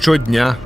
щодня.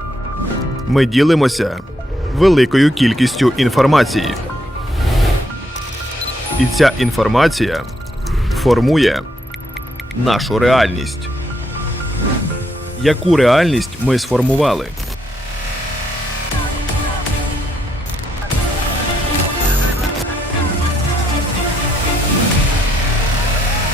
Ми ділимося великою кількістю інформації. І ця інформація формує нашу реальність. Яку реальність ми сформували?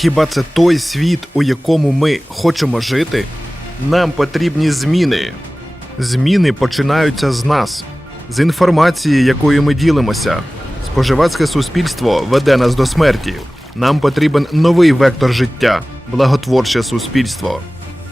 Хіба це той світ, у якому ми хочемо жити? Нам потрібні зміни. Зміни починаються з нас, з інформації, якою ми ділимося. Споживацьке суспільство веде нас до смерті. Нам потрібен новий вектор життя, благотворче суспільство.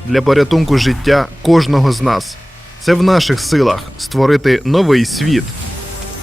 Для порятунку життя кожного з нас. Це в наших силах створити новий світ,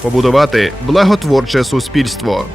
побудувати благотворче суспільство,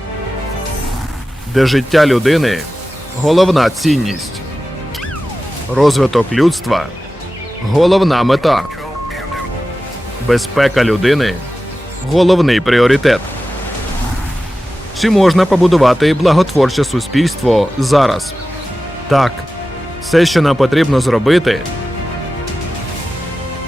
де життя людини головна цінність. Розвиток людства головна мета. Безпека людини головний пріоритет. Чи можна побудувати благотворче суспільство зараз? Так. Все, що нам потрібно зробити,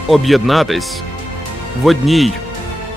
об'єднатись в одній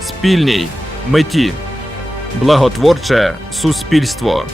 спільній меті благотворче суспільство.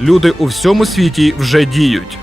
Люди у всьому світі вже діють.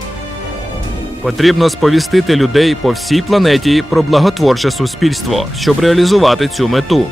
Потрібно сповістити людей по всій планеті про благотворче суспільство, щоб реалізувати цю мету.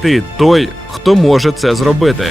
Ти той, хто може це зробити.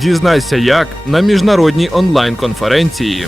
Дізнайся, як на міжнародній онлайн-конференції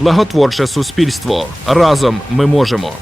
Благотворче суспільство. Разом ми можемо.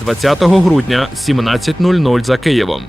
20 грудня 17.00 за Києвом.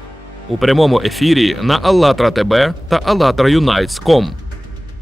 У прямому ефірі на АЛЛАТРА ТБ та АЛЛАТРА Юнайтс.ком.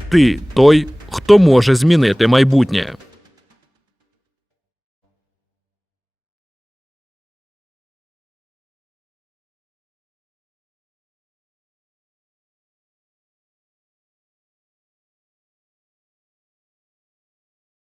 Ти той, хто може змінити майбутнє.